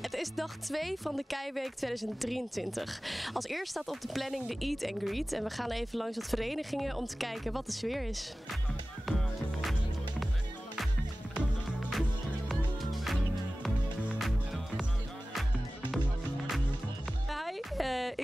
Het is dag 2 van de Keiweek 2023. Als eerst staat op de planning de Eat and Greet. En we gaan even langs wat verenigingen om te kijken wat de sfeer is.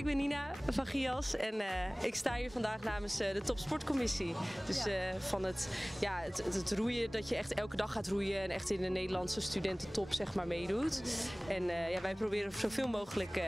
Ben Nina van Gias en eh, ik sta hier vandaag namens eh, de topsportcommissie. Dus eh, van het, ja, het, het, roeien, dat je echt elke dag gaat roeien en echt in de Nederlandse studententop zeg maar meedoet. En eh, ja, wij proberen zoveel mogelijk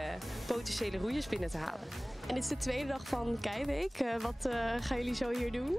potentiële roeiers binnen te halen. En dit is de tweede dag van Keiweek. Wat gaan jullie zo hier doen?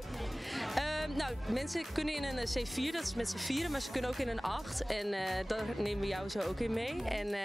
Ehm, nou, mensen kunnen in een eh, C4, dat is met z'n vieren, maar ze kunnen ook in een 8. En eh, daar nemen we jou zo ook in mee. En eh,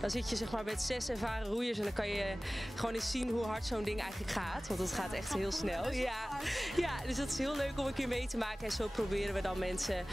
dan zit je zeg maar met zes ervaren roeiers en dan kan je gewoon eens zien hoe hard zo'n ding eigenlijk gaat. Want het gaat echt heel snel. Ja, ja, dus dat is heel leuk om een keer mee te maken. En zo proberen we dan mensen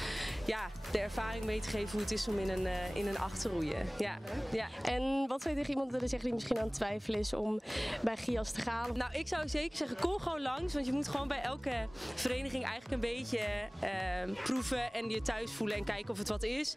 ja, de ervaring mee te geven hoe het is om in een, in een 8 te roeien. Ja, ja. En wat zou je tegen iemand willen zeggen die misschien aan het twijfelen is om bij Gias te gaan? Nou, ik zou zeker zeggen, kom gewoon langs. Want je moet gewoon bij elke vereniging eigenlijk een beetje ehm, proeven en je thuis voelen en kijken of het wat is.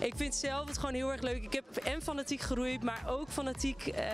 Ik vind zelf het gewoon heel erg leuk. Ik heb en fanatiek geroeid, maar ook fanatiek eh,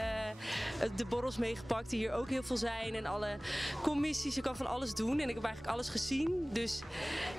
de borrels meegepakt, die hier ook heel veel zijn. En alle commissies, je kan van alles doen. En ik heb eigenlijk alles gezien. Dus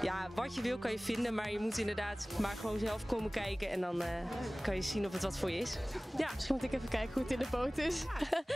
ja, wat je wil kan je vinden. Maar je moet inderdaad maar gewoon zelf komen kijken. En dan eh, kan je zien of het wat voor je is. Ja. Misschien moet ik even kijken hoe het in de boot is.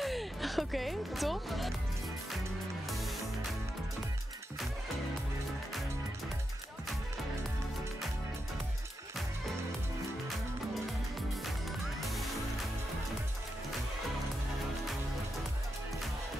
Oké, top.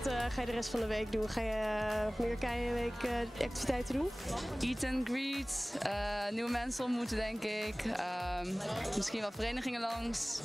Wat eh, ga je de rest van de week doen? Ga je eh, meer Keiweek eh, activiteiten doen? Eat and greet, nieuwe mensen ontmoeten denk ik. Ehm, misschien wel verenigingen langs.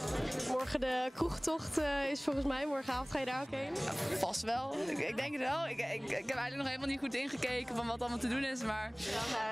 Morgen de kroegtocht is volgens mij. Morgenavond ga je daar ook heen. Vast wel. Ik, ik denk het wel. Ik, ik, ik heb eigenlijk nog helemaal niet goed ingekeken van wat allemaal te doen is, maar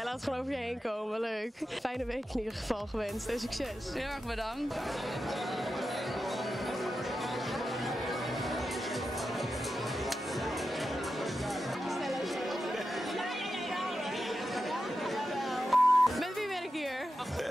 laat het gewoon over je heen komen. Leuk. Fijne week in ieder geval gewenst en succes. heel erg bedankt.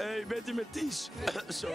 Hey, bent u met Ties? Zo.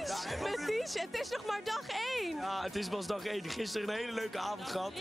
Met Ties. Het is nog maar dag 1. Ja, het is pas dag 1. Gisteren een hele leuke avond gehad.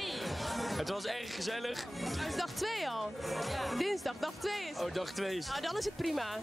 Het was erg gezellig. Het is dag 2 al. Dinsdag, dag 2 is. Oh, dag 2 is. Nou, dan is het prima.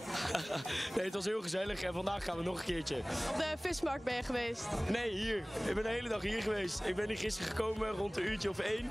Nee, het was heel gezellig en vandaag gaan we nog een keertje. Op de vismarkt ben je geweest. Nee, hier. Ik ben de hele dag hier geweest. Ik ben hier gisteren gekomen rond een uurtje of 1.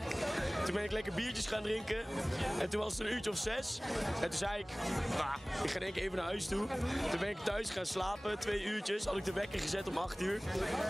Toen ben ik lekker biertjes gaan drinken. En toen was het een uurtje of 6. En toen zei ik, nou, ik ga denk ik even naar huis toe. Toen ben ik thuis gaan slapen, twee uurtjes. Had ik de wekker gezet om 8 uur.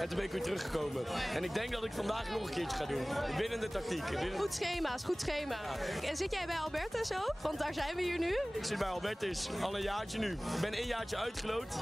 En toen ben ik weer teruggekomen. En ik denk dat ik vandaag nog een keertje ga doen. Binnen de tactiek. Binnen- Goed schema, is goed schema. En zit jij bij Albertus ook? Want daar zijn we hier nu. Ik zit bij Albertus, al een jaartje nu. Ik ben één jaartje uitgeloot.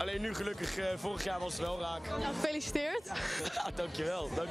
Alleen nu gelukkig, eh, vorig jaar was het wel raak. Nou, gefeliciteerd. Ja, dankjewel. Dank...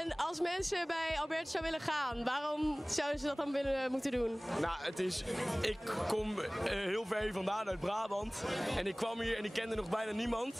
En als mensen bij Albertus zou willen gaan, waarom zouden ze dat dan willen moeten doen? Nou, het is... Ik kom eh, heel ver hier vandaan uit Brabant. En ik kwam hier en ik kende nog bijna niemand.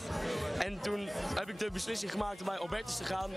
En toen heb ik de beslissing gemaakt om bij Albertus te gaan.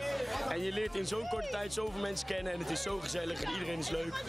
En je leert in zo'n korte tijd zoveel mensen kennen. En het is zo gezellig en iedereen is leuk.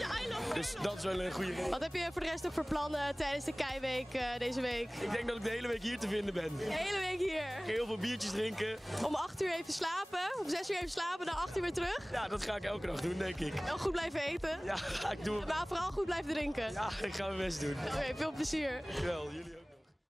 Dus dat is wel een goede reden. Wat heb je voor de rest nog voor plannen tijdens de Keiweek eh, deze week? Ik denk dat ik de hele week hier te vinden ben. De hele week hier. Ik ga heel veel biertjes drinken. Om 8 uur even slapen, om 6 uur even slapen, dan 8 uur weer terug. Ja, dat ga ik elke dag doen, denk ik. Wel goed blijven eten. Ja, ik doe het. Maar vooral goed blijven drinken. Ja, ik ga mijn best doen. Oké, veel plezier. Wel, jullie ook.